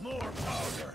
More powder!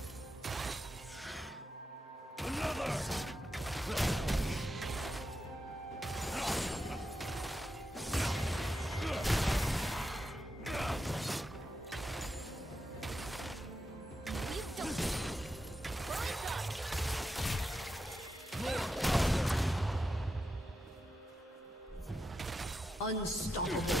Unstoppable.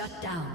Shut down.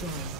Destroyed.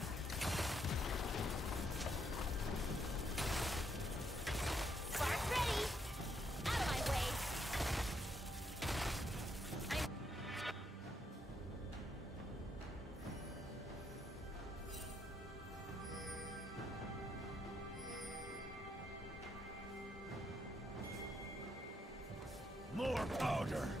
More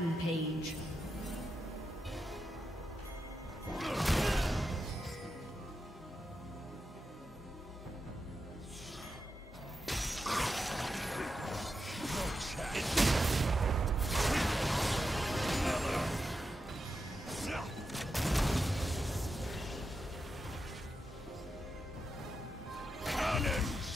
Rampage.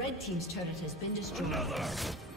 Red Team's turret has been destroyed. Another!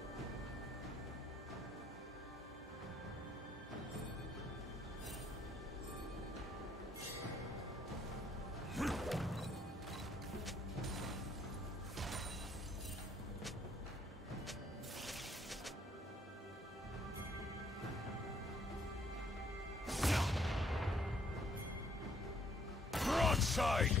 Sight!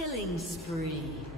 Killing spree.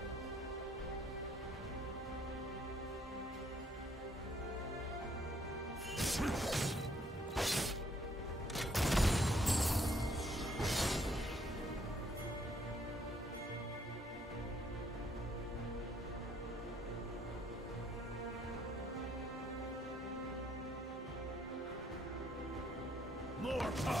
more power.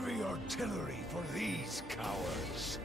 Heavy artillery for these cowards!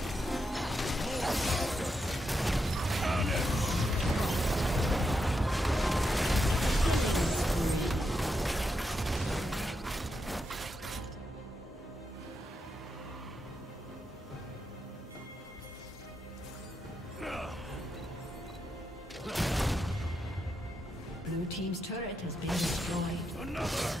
Turret has been destroyed. Another!